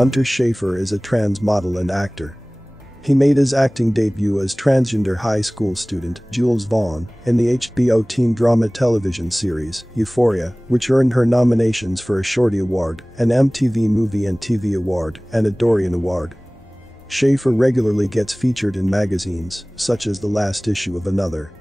Hunter Schafer is a trans model and actor. He made his acting debut as transgender high school student Jules Vaughn in the HBO teen drama television series Euphoria, which earned her nominations for a Shorty Award, an MTV Movie and TV Award, and a Dorian Award. Schafer regularly gets featured in magazines, such as the last issue of Another.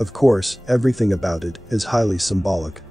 Of course, everything about it is highly symbolic.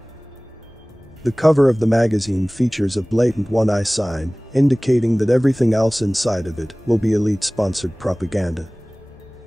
The cover of the magazine features a blatant one-eye sign, indicating that everything else inside of it will be elite-sponsored propaganda.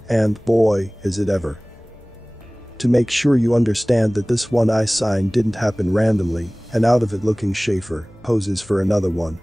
And boy, is it ever. To make sure you understand that this one-eye sign didn't happen randomly, an out-of-it-looking Schafer poses for another one.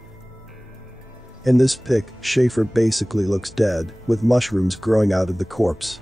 In this pic, Schafer basically looks dead, with mushrooms growing out of the corpse.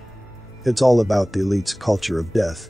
It's all about the elite's culture of death.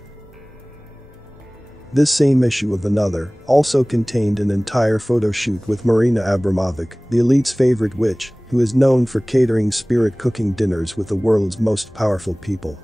This same issue of Another also contained an entire photo shoot with Marina Abramovic, the elite's favorite witch, who is known for catering spirit cooking dinners with the world's most powerful people.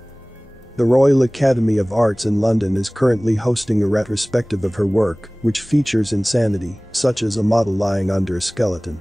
The Royal Academy of Arts in London is currently hosting a retrospective of her work, which features insanity, such as a model lying under a skeleton.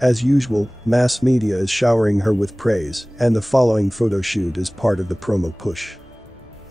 As usual, mass media is showering her with praise, and the following photo shoot is part of the promo push.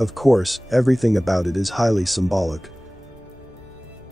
Of course, everything about it is highly symbolic.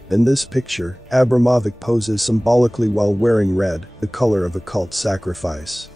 In this picture, Abramovic poses symbolically while wearing red, the color of a cult sacrifice.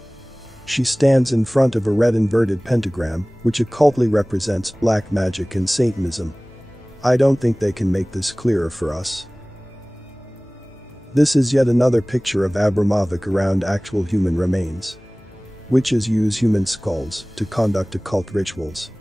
She stands in front of a red inverted pentagram, which occultly represents black magic and Satanism. I don't think they can make this clearer for us. This is yet another picture of Abramovic around actual human remains. Witches use human skulls to conduct occult rituals.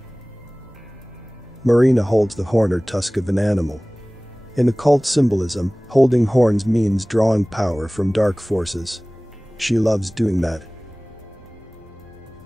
Marina holds the horn or tusk of an animal. In occult symbolism, holding horns means drawing power from dark forces. She loves doing that.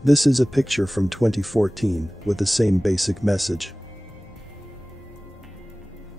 This is a picture from 2014 with the same basic message.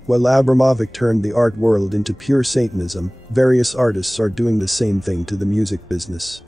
While Abramovic turned the art world into pure Satanism, various artists are doing the same thing to the music business.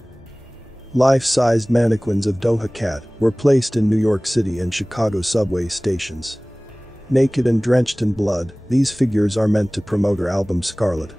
Life-sized mannequins of Doja Cat were placed in New York City and Chicago subway stations. Naked and drenched in blood, these figures are meant to promote her album Scarlet.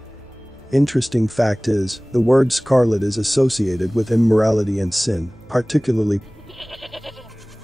Interesting fact is, the word scarlet is associated with immorality and sin, particularly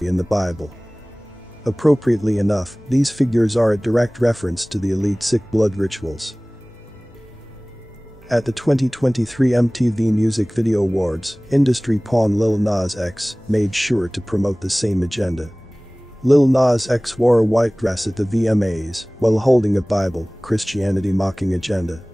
in the Bible. Appropriately enough, these figures are a direct reference to the elite sick blood rituals. At the 2023 MTV Music Video Awards, industry pawn Lil Nas X made sure to promote the same agenda. Lil Nas X wore a white dress at the VMAs while holding a Bible, Christianity mocking agenda.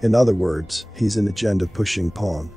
In other words, he's an agenda-pushing pawn.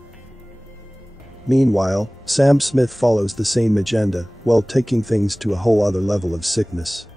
Meanwhile, Sam Smith follows the same agenda while taking things to a whole other level of sickness.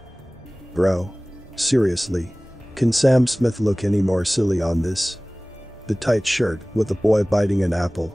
Bro. Seriously. Can Sam Smith look any more silly on this? The tight shirt with a boy biting an apple.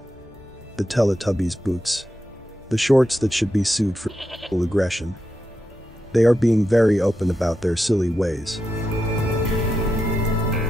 The Teletubbies boots. The shorts that should be sued for aggression. They are being very open about their silly ways.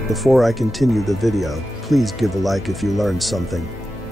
Before I continue the video, please give a like if you learned something.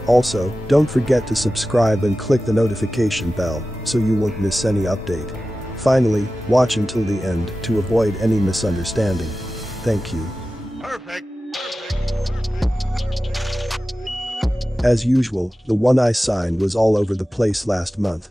Also, don't forget to subscribe and click the notification bell so you won't miss any update. Finally, watch until the end to avoid any misunderstanding. Thank you. As usual, the one eye sign was all over the place last month.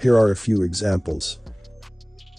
Here are a few examples.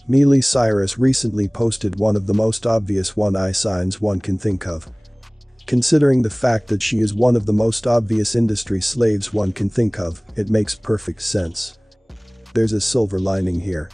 Miley Cyrus recently posted one of the most obvious one eye signs one can think of. Considering the fact that she is one of the most obvious industry slaves one can think of, it makes perfect sense. There's a silver lining here.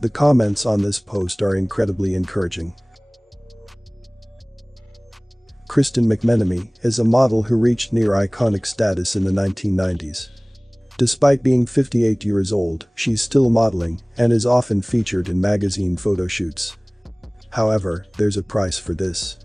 The comments on this post are incredibly encouraging. Kristen McMenamy is a model who reached near iconic status in the 1990s. Despite being 58 years old, she's still modeling and is often featured in magazine photo shoots. However, there's a price for this.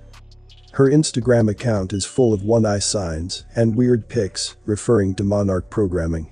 Her Instagram account is full of one-eye signs and weird pics referring to monarch programming.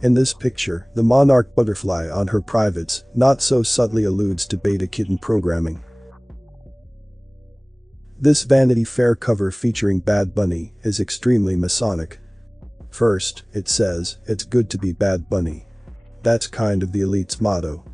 In this picture, the monarch butterfly on her privates not so subtly alludes to beta kitten programming. This Vanity Fair cover featuring Bad Bunny is extremely Masonic. First, it says, it's good to be Bad Bunny. That's kind of the elite's motto.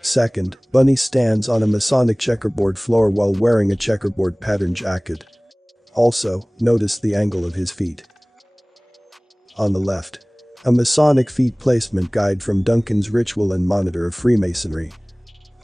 Second, Bunny stands on a Masonic checkerboard floor while wearing a checkerboard pattern jacket. Also, notice the angle of his feet. On the left. A Masonic feet placement guide from Duncan's Ritual and Monitor of Freemasonry.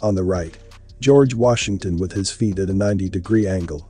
On the right. George Washington with his feet at a 90 degree angle.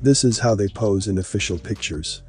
This is how they pose in official pictures.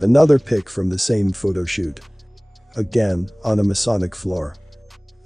Another pic from the same photo shoot. Again, on a Masonic floor.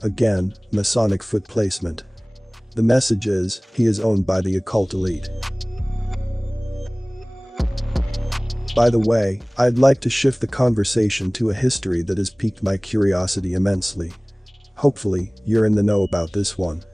Again, Masonic foot placement. The message is, he is owned by the occult elite. By the way, I'd like to shift the conversation to a history that has piqued my curiosity immensely. Hopefully, you're in the know about this one.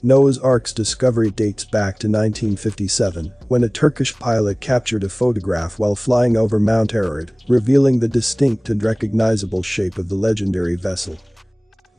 Noah's Ark's discovery dates back to 1957, when a Turkish pilot captured a photograph while flying over Mount Ararat, revealing the distinct and recognizable shape of the legendary vessel.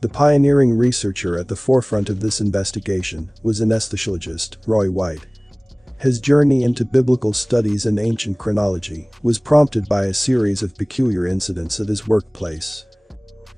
The pioneering researcher at the forefront of this investigation was anesthesiologist Roy White. His journey into biblical studies and ancient chronology was prompted by a series of peculiar incidents at his workplace.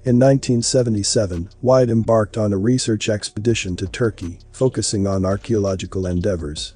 In 1977, White embarked on a research expedition to Turkey, focusing on archaeological endeavors.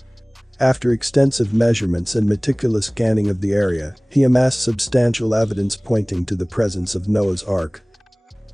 After extensive measurements and meticulous scanning of the area, he amassed substantial evidence pointing to the presence of Noah's Ark,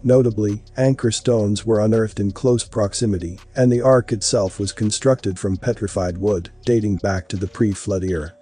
Notably, anchor stones were unearthed in close proximity, and the ark itself was constructed from petrified wood, dating back to the pre-flood era.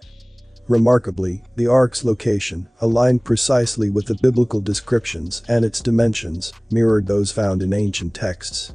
Remarkably, the ark's location, aligned precisely with the biblical descriptions and its dimensions, mirrored those found in ancient texts.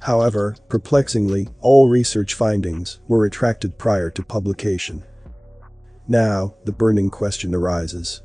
However, perplexingly, all research findings were retracted prior to publication. Now, the burning question arises.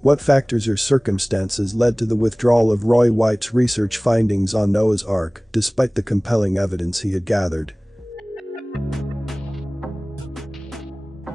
What factors or circumstances led to the withdrawal of Roy White's research findings on Noah's Ark, despite the compelling evidence he had gathered?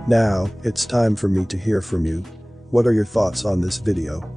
Now, it's time for me to hear from you. What are your thoughts on this video?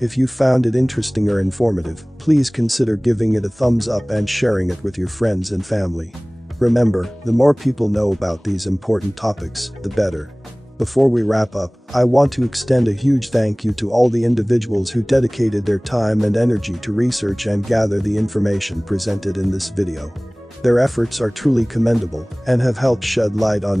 If you found it interesting or informative, please consider giving it a thumbs up and sharing it with your friends and family. Remember, the more people know about these important topics, the better. Before we wrap up, I want to extend a huge thank you to all the individuals who dedicated their time and energy to research and gather the information presented in this video. Their efforts are truly commendable and have helped shed light on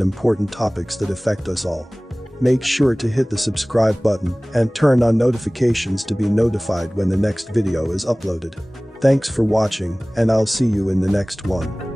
important topics that affect us all. Make sure to hit the subscribe button and turn on notifications to be notified when the next video is uploaded. Thanks for watching and I'll see you in the next one.